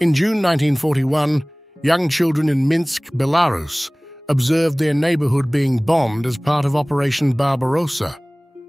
In June 1941, young children in Minsk, Belarus, observed their neighborhood being bombed as part of Operation Barbarossa,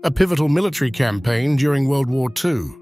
a pivotal military campaign during World War II.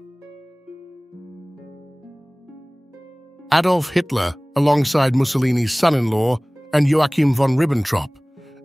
Adolf Hitler, alongside Mussolini's son-in-law and Joachim von Ribbentrop,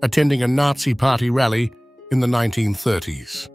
attending a Nazi party rally in the 1930s.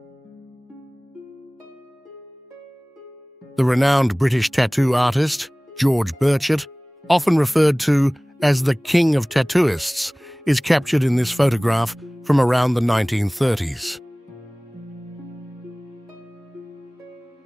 The renowned British tattoo artist, George Burchett, often referred to as the king of tattooists, is captured in this photograph from around the 1930s.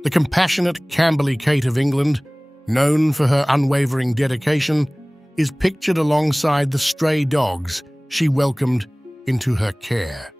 The compassionate Camberley Kate of England, known for her unwavering dedication, is pictured alongside the stray dogs she welcomed into her care.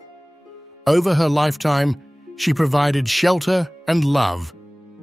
Over her lifetime, she provided shelter and love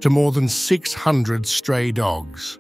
to more than 600 stray dogs.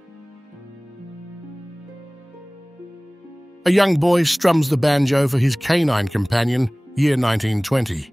A young boy strums the banjo for his canine companion, year 1920.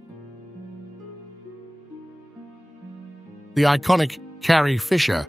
The iconic Carrie Fisher,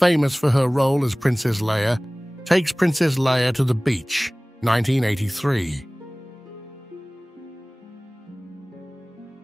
famous for her role as Princess Leia, takes Princess Leia to the beach, 1983.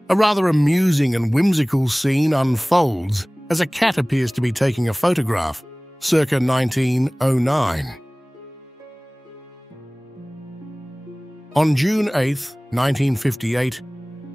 A rather amusing and whimsical scene unfolds as a cat appears to be taking a photograph, circa 1909. On June 8, 1958,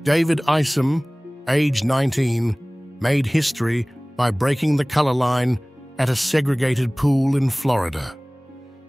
David Isom, age 19, made history by breaking the color line at a segregated pool in Florida.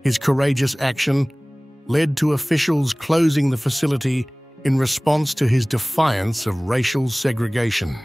His courageous action led to officials closing the facility in response to his defiance of racial segregation.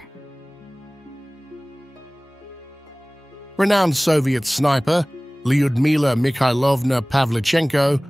Renowned Soviet sniper Lyudmila Mikhailovna Pavlichenko,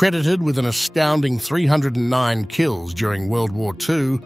credited with an astounding 309 kills during World War II,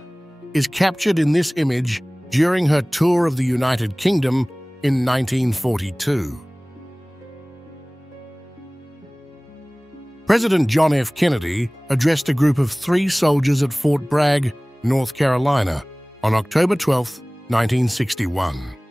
is captured in this image during her tour of the United Kingdom in 1942. President John F. Kennedy addressed a group of three soldiers at Fort Bragg, North Carolina, on October 12, 1961.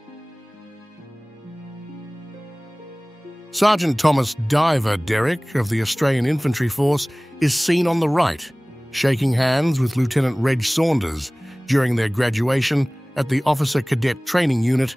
Sergeant Thomas Diver Derrick of the Australian Infantry Force is seen on the right, shaking hands with Lieutenant Reg Saunders during their graduation at the Officer Cadet Training Unit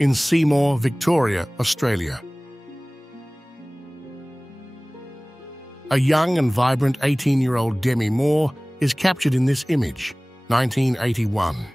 in Seymour, Victoria, Australia. A young and vibrant 18-year-old Demi Moore is captured in this image, 1981.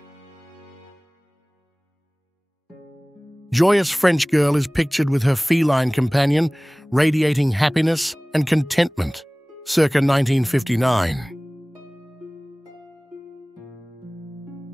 Joyous French girl is pictured with her feline companion, radiating happiness and contentment, circa 1959.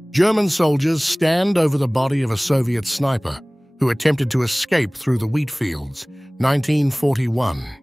German soldiers stand over the body of a Soviet sniper who attempted to escape through the wheat fields, 1941.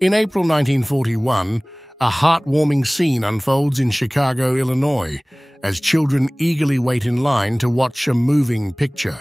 In April 1941, a heartwarming scene unfolds in Chicago, Illinois, as children eagerly wait in line to watch a moving picture.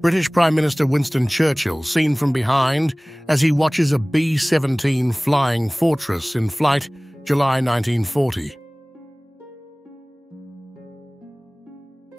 British Prime Minister Winston Churchill seen from behind as he watches a B-17 Flying Fortress in flight July 1940.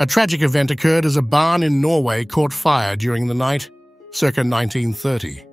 A tragic event occurred as a barn in Norway caught fire during the night circa 1930.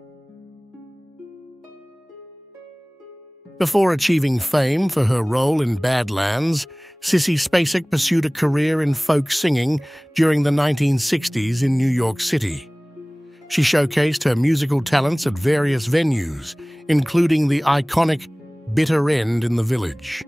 Before achieving fame for her role in Badlands, Sissy Spacek pursued a career in folk singing during the 1960s in New York City. She showcased her musical talents at various venues, including the iconic Bitter End in the Village.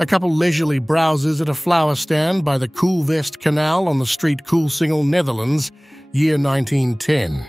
A couple leisurely browses at a flower stand by the Coolvest Canal on the street Coolsingel, Netherlands, year 1910.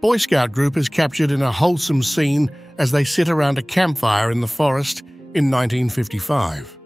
Boy Scout group is captured in a wholesome scene as they sit around a campfire in the forest in 1955.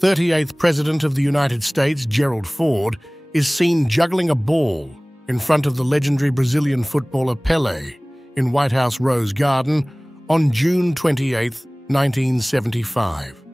38th President of the United States, Gerald Ford, is seen juggling a ball in front of the legendary Brazilian footballer Pelé in White House Rose Garden on June 28, 1975.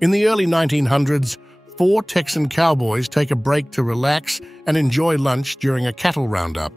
In the early 1900s, four Texan cowboys take a break to relax and enjoy lunch during a cattle roundup.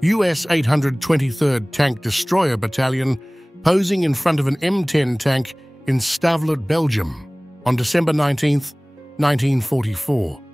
US 823rd Tank Destroyer Battalion posing in front of an M10 tank in Stavelot, Belgium on December 19, 1944.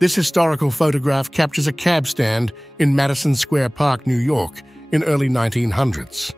This historical photograph captures a cab stand in Madison Square Park, New York, in early 1900s.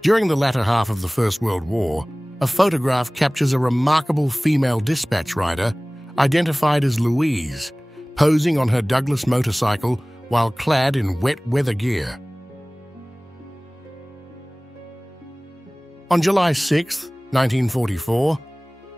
During the latter half of the First World War, a photograph captures a remarkable female dispatch rider, identified as Louise, posing on her Douglas motorcycle while clad in wet weather gear. On July 6, 1944,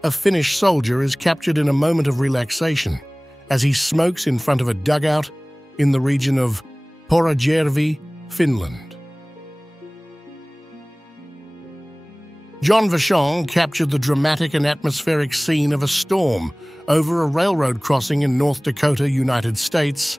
a Finnish soldier is captured in a moment of relaxation as he smokes in front of a dugout in the region of Porajärvi, Finland. John Vachon captured the dramatic and atmospheric scene of a storm over a railroad crossing in North Dakota, United States,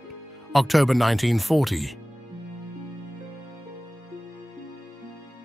October 1940.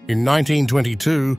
In 1922,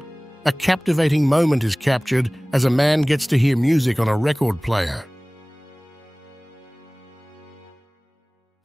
a captivating moment is captured as a man gets to hear music on a record player.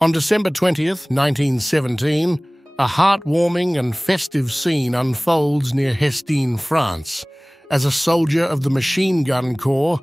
On December 20th, 1917, a heartwarming and festive scene unfolds near Hesdin, France, as a soldier of the Machine Gun Corps,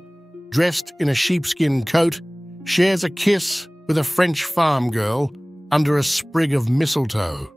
dressed in a sheepskin coat, shares a kiss with a French farm girl under a sprig of mistletoe.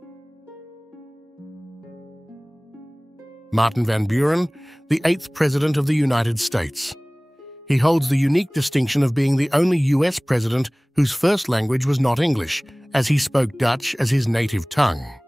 Martin Van Buren, the eighth President of the United States. He holds the unique distinction of being the only US president whose first language was not English, as he spoke Dutch as his native tongue.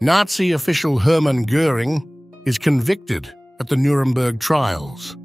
Nazi official Hermann Goering is convicted at the Nuremberg trials.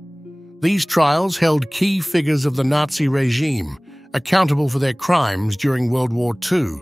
These trials held key figures of the Nazi regime accountable for their crimes during World War II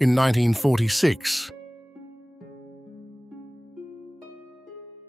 in 1946.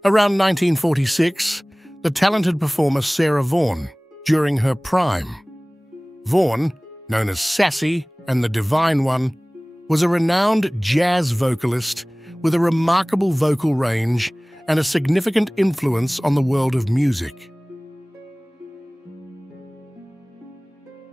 Around 1946, the talented performer Sarah Vaughan, during her prime. Vaughan, known as Sassy and the Divine One, was a renowned jazz vocalist with a remarkable vocal range and a significant influence on the world of music.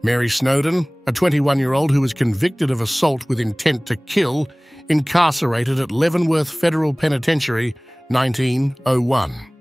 Mary Snowden, a 21 year old who was convicted of assault with intent to kill, incarcerated at Leavenworth Federal Penitentiary 1901.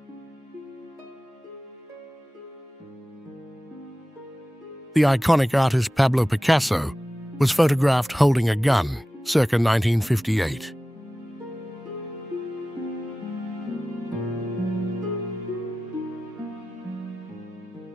The iconic artist Pablo Picasso was photographed holding a gun circa 1958.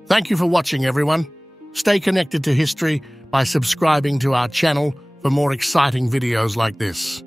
Thank you for watching, everyone. Stay connected to history by subscribing to our channel for more exciting videos like this.